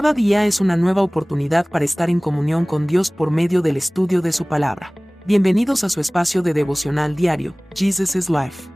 Cada día es una nueva oportunidad para estar en comunión con Dios por medio del estudio de su palabra. Bienvenidos a su espacio de devocional diario, Jesus is Life.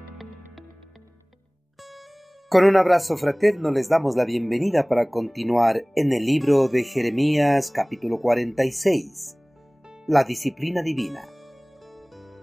Con un abrazo fraterno les damos la bienvenida para continuar en el libro de Jeremías capítulo 46, la disciplina divina.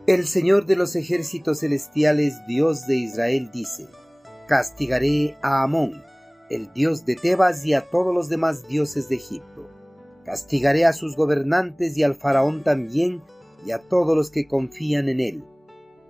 El Señor de los ejércitos celestiales, Dios de Israel, dice, Castigaré a Amón, el dios de Tebas y a todos los demás dioses de Egipto. Castigaré a sus gobernantes y al faraón también y a todos los que confían en él.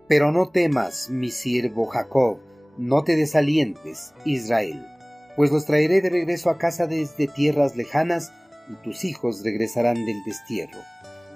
Pero no temas, mi siervo Jacob, no te desalientes, Israel, pues los traeré de regreso a casa desde tierras lejanas y tus hijos regresarán del destierro.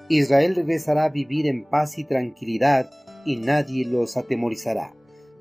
Israel regresará a vivir en paz y tranquilidad y nadie los atemorizará.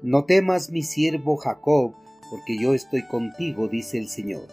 No temas, mi siervo Jacob, porque yo estoy contigo, dice el Señor.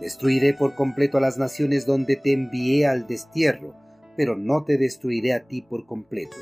Destruiré por completo a las naciones donde te envié al destierro, pero no te destruiré a ti por completo.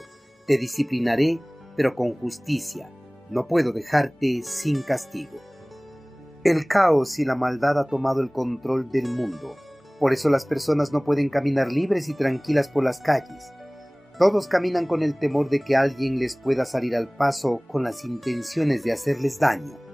Te disciplinaré, pero con justicia. No puedo dejarte sin castigo. El caos y la maldad ha tomado el control del mundo. Por eso las personas no pueden caminar libres y tranquilas por las calles. Todos caminan con el temor de que alguien les pueda salir al paso con las intenciones de hacerles daño.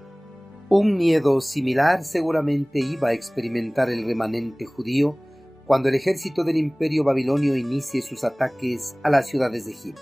Un miedo similar seguramente iba a experimentar el remanente judío cuando el ejército del imperio babilonio inicie sus ataques a las ciudades de Egipto.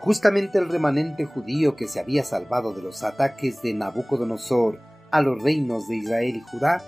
Justamente el remanente judío que se había salvado de los ataques de Nabucodonosor a los reinos de Israel y Judá,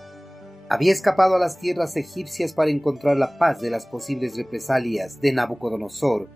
había escapado a las tierras egipcias para encontrar la paz de las posibles represalias de Nabucodonosor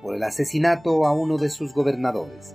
por el asesinato a uno de sus gobernadores.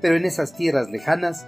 Pero en esas tierras lejanas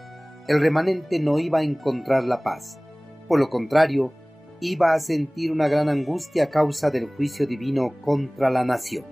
el remanente no iba a encontrar la paz. Por lo contrario, iba a sentir una gran angustia a causa del juicio divino contra la nación.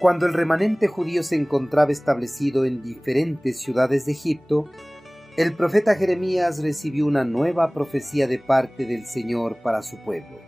Cuando el remanente judío se encontraba establecido en diferentes ciudades de Egipto, el profeta Jeremías recibió una nueva profecía de parte del Señor para su pueblo.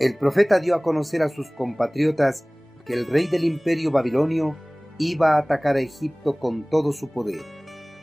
El profeta dio a conocer a sus compatriotas que el rey del imperio babilonio iba a atacar a Egipto con todo su poder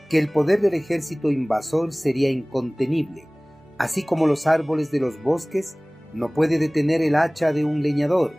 que el poder del ejército invasor sería incontenible, así como los árboles de los bosques no puede detener el hacha de un leñador,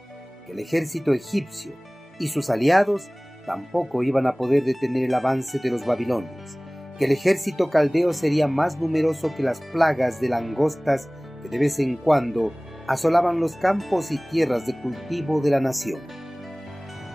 que el ejército egipcio y sus aliados tampoco iban a poder detener el avance de los babilonios, que el ejército caldeo sería más numeroso que las plagas de langostas que de vez en cuando asolaban los campos y tierras de cultivo de la nación.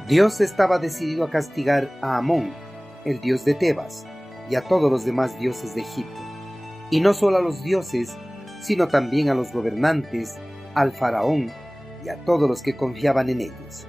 Dios estaba decidido a castigar a Amón, el dios de Tebas, y a todos los demás dioses de Egipto, y no solo a los dioses, sino también a los gobernantes, al faraón y a todos los que confiaban en ellos.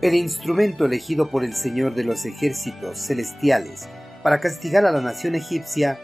El instrumento elegido por el Señor de los ejércitos celestiales para castigar a la nación egipcia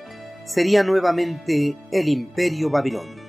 sería nuevamente el imperio babilonio.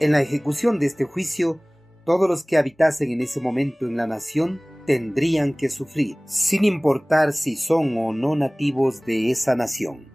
En la ejecución de este juicio, todos los que habitasen en ese momento en la nación tendrían que sufrir, sin importar si son o no nativos de esa nación.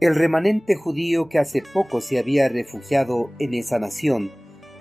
El remanente judío que hace poco se había refugiado en esa nación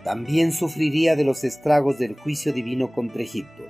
también sufriría de los estragos del juicio divino contra Egipto.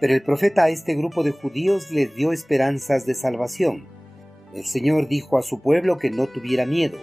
Pero el profeta a este grupo de judíos les dio esperanzas de salvación. El Señor dijo a su pueblo que no tuviera miedo,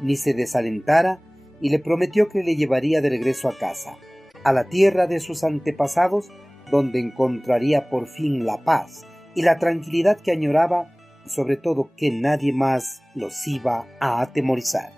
ni se desalentara, y le prometió que le llevaría de regreso a casa, a la tierra de sus antepasados, donde encontraría por fin la paz y la tranquilidad que añoraba sobre todo que nadie más los iba a atemorizar.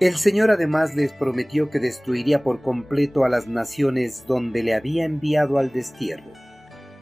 El Señor además les prometió que destruiría por completo a las naciones donde le había enviado al destierro,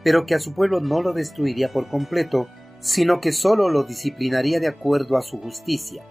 pero que a su pueblo no lo destruiría por completo, sino que sólo lo disciplinaría de acuerdo a su justicia,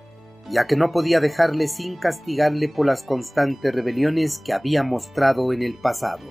ya que no podía dejarle sin castigarle por las constantes rebeliones que había mostrado en el pasado.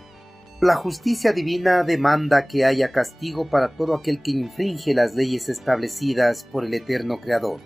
La justicia divina demanda que haya castigo para todo aquel que infringe las leyes establecidas por el eterno Creador.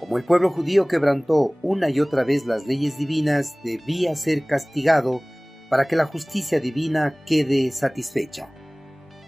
Como el pueblo judío quebrantó una y otra vez las leyes divinas, debía ser castigado para que la justicia divina quede satisfecha.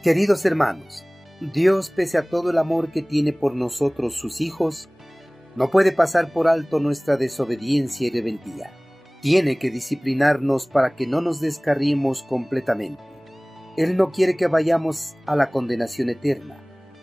Queridos hermanos, Dios, pese a todo el amor que tiene por nosotros sus hijos, no puede pasar por alto nuestra desobediencia y rebeldía tiene que disciplinarnos para que no nos descarriemos completamente. Él no quiere que vayamos a la condenación eterna,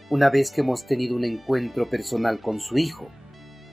una vez que hemos tenido un encuentro personal con su Hijo.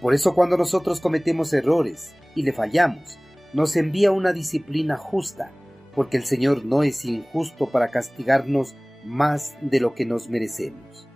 Por eso cuando nosotros cometemos errores y le fallamos, nos envía una disciplina justa, porque el Señor no es injusto para castigarnos más de lo que nos merecemos.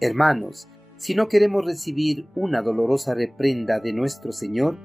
Hermanos, si no queremos recibir una dolorosa reprenda de nuestro Señor,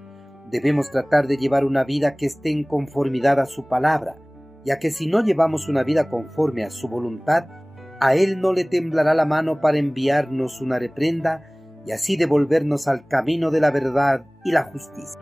debemos tratar de llevar una vida que esté en conformidad a su palabra, ya que si no llevamos una vida conforme a su voluntad, a Él no le temblará la mano para enviarnos una reprenda y así devolvernos al camino de la verdad y la justicia.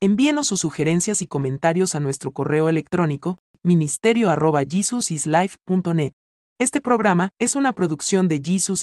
Envíenos sus sugerencias y comentarios a nuestro correo electrónico ministerio.jesusislife.net. Este programa es una producción de Jesus